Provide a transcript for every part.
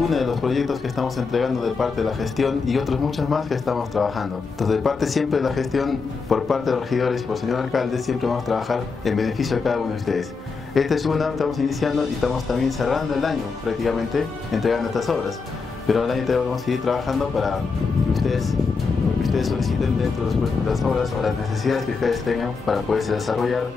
uno de los proyectos que estamos entregando de parte de la gestión y otros muchos más que estamos trabajando. Entonces, de parte siempre de la gestión, por parte de los regidores y por el señor alcalde, siempre vamos a trabajar en beneficio de cada uno de ustedes. Esta es una, estamos iniciando y estamos también cerrando el año prácticamente entregando estas obras. Pero el año entero vamos a seguir trabajando para que ustedes, que ustedes soliciten dentro de las obras o las necesidades que ustedes tengan para poderse desarrollar.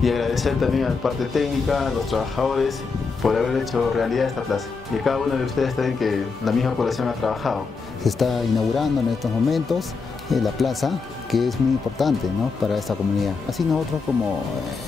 Y agradecer también a la parte técnica, a los trabajadores, por haber hecho realidad esta plaza. Y cada uno de ustedes también que la misma población ha trabajado. Se está inaugurando en estos momentos eh, la plaza, que es muy importante para esta comunidad. Así nosotros como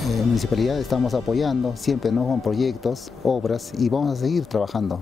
eh, municipalidad estamos apoyando siempre ¿no? con proyectos, obras y vamos a seguir trabajando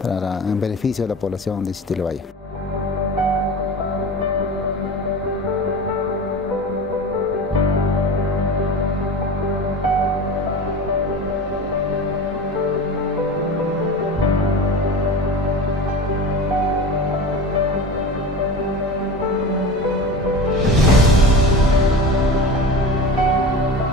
para, en beneficio de la población de Sitio Valle.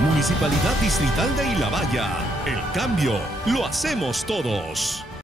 Municipalidad Distrital de Ilabaya. El cambio lo hacemos todos.